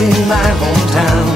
in my hometown.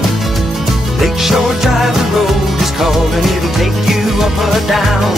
Lake Shore Drive, the road is calling, it'll take you up or down.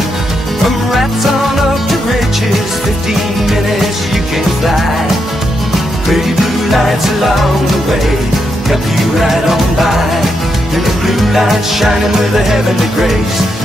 From rats on up to riches, 15 minutes you can fly. Pretty blue lights along the way, help you right on by. And the blue lights shining with a heavenly grace.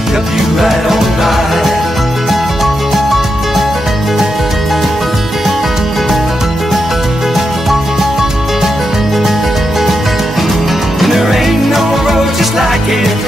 Like it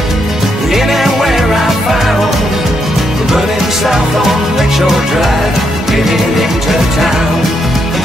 anywhere I found. Running south on Lake Shore Drive, getting into town.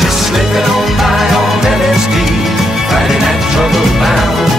Just slipping on by on LSD, fighting that trouble bound.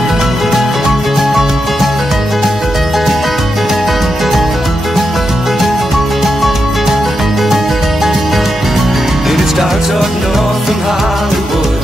It starts up north from Hollywood,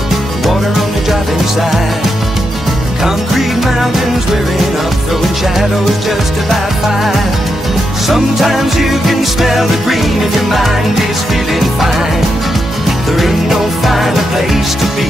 water on the driving side. Concrete mountains rearing up, throwing shadows just about five. Sometimes you can smell the green if your mind is feeling fine. There ain't no finer place to be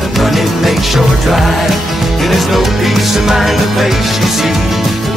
than running Lake Shore Drive. And there's no peace of mind the place you see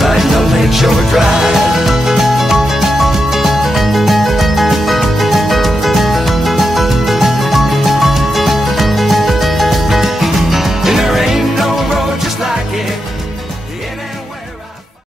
riding on Lake Shore Drive.